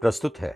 प्रस्तुत है।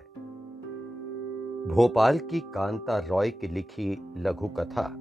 भोपाल की कांता रॉय की लिखी लघु कथा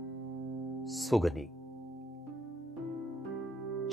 सुगनी।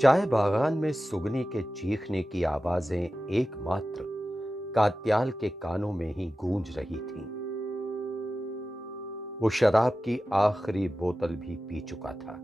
चाय बागान में सुगनी के चीखने की आवाज़ें एकमात्र कात्याल के कानों में ही गूंज रही थीं। वो शराब की आखिरी बोतल भी पी चुका था।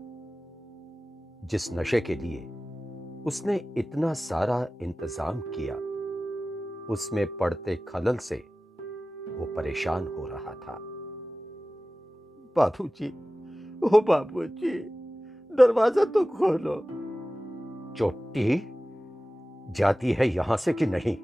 जिस नशे के लिए उसने इतना सारा इंतज़ाम किया उसमें पड़ते खलल से वो परेशान हो रहा था। बाबूजी ओ बाबूजी दरवाज़ा तो खोलो। चोटी जाती है यहाँ से कि नहीं?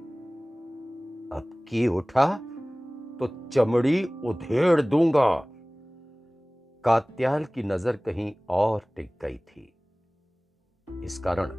अब की उठा तो चमड़ी उधेड़ दूँगा। कात्याल की नज़र कहीं और टिक गई थी। इस कारण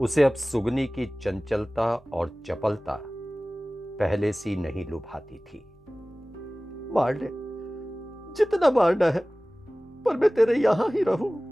उसे अब सुगनी की चंचलता और चपलता पहले सी नहीं लुभाती थी। मार ले जितना मारना है पर मैं तेरे यहाँ ही रहूँ।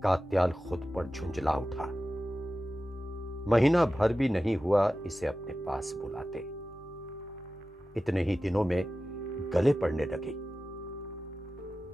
कात्याल खुद पर झुंझला उठा। महीना भर भी नहीं हुआ इसे अपने पास बुलाते। इतने ही दिनों में गले पड़ने लगी।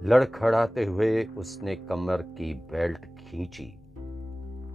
लड़खड़ाते हुए उसने कमर की बेल्ट खींची।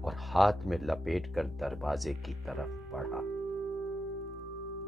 और हाथ में लपेट कर दरवाजे की तरफ़ बढ़ा।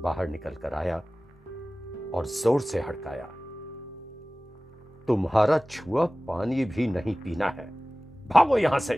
बाहर निकल कर आया और ज़ोर से हड़काया। तुम्हारा छुआ पानी भी नहीं पीना है। भागो यहाँ से।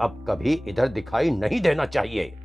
अब कभी इधर दिखाई नहीं देना चाहिए।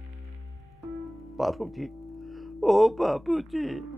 बाबूजी, ओ बाबूजी।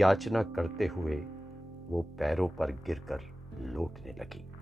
याचना करते हुए वो पैरों पर गिरकर लौटने लगी।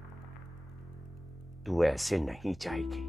तू ऐसे नहीं जाएगी।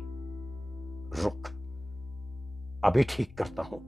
रुक, अभी ठीक करता हूँ।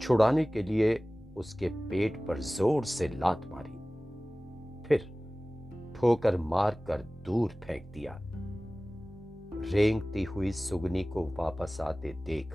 छुड़ाने के लिए उसके पेट पर ज़ोर से लात मारी। फिर ठोकर मार कर दूर फेंक दिया। रेंगती हुई सुगनी को वापस आते देख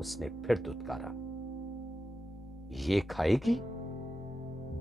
उसने फिर दुदकारा ये खाएगी?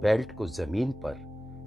बेल्ट को ज़मीन पर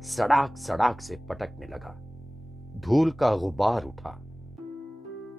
सड़ाक सड़ाक से पटकने लगा। धूल का गुबार उठा।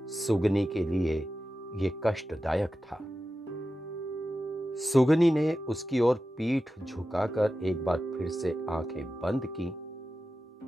सुगनी के लिए यह कष्टदायक था। सुगनी ने उसकी ओर पीठ झुकाकर एक बार फिर से आँखें बंद की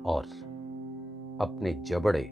और अपने जबड़े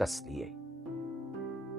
कस लिए।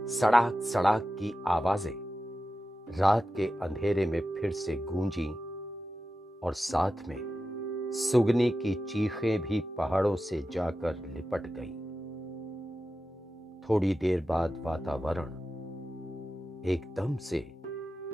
सड़ाक सड़ाक की आवाज़ें रात के अंधेरे में फिर से गूंजी और साथ में सुगनी की चीखें भी पहाड़ों से जाकर लिपट गई। थोड़ी देर बाद वातावरण एकदम से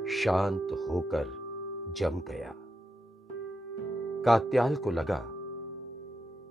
शांत होकर जम गया। कात्याल को लगा,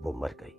वो मर गई।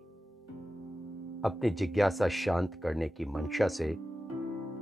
अपनी जिज्ञासा शांत करने की मंशा से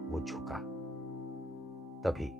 वो झुका। तभी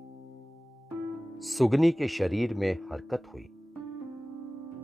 सुगनी के शरीर में हरकत हुई।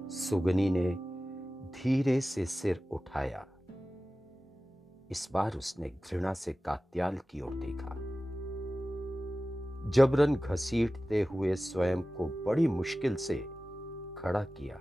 सुगनी ने धीरे से सिर उठाया। इस बार उसने घृणा से कात्याल की ओर देखा। जबरन घसीटते हुए स्वयं को बड़ी मुश्किल से खड़ा किया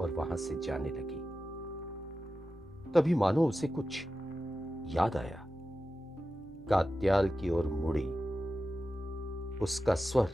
और वहाँ से जाने लगी। तभी मानो उसे कुछ याद आया। कात्याल की ओर मुड़ी। उसका स्वर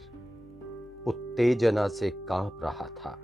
उत्तेजना से काँप रहा था।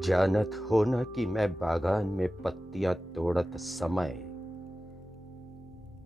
जानत हो न कि मैं बागान में पत्तियाँ तोड़त समय।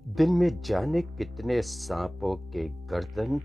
दिन में जाने कितने सांपों के गर्दन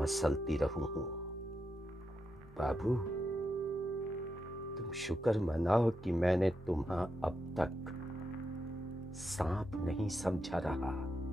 मसलती रहूँ हूँ। बाबू, तुम शुक्र मनाओ कि मैंने तुम्हा अब तक सांप नहीं समझा रहा।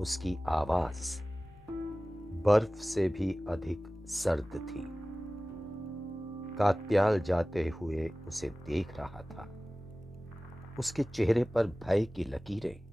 उसकी आवाज़ बर्फ़ से भी अधिक सर्द थी। कात्याल जाते हुए उसे देख रहा था। उसके चेहरे पर भय की लकीरें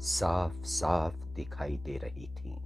साफ़ साफ़ दिखाई दे रही थीं।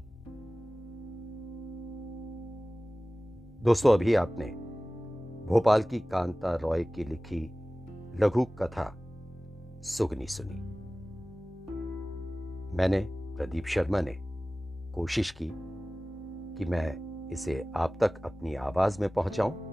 दोस्तों, अभी आपने भोपाल की कांता रॉय की लिखी लघु कथा सुगनी सुनी। मैंने प्रदीप शर्मा ने कोशिश की कि मैं इसे आप तक अपनी आवाज़ में पहुंचाऊं।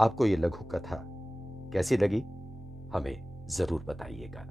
आपको ये लघु कथा कैसी लगी? हमें ज़रूर बताइएगा।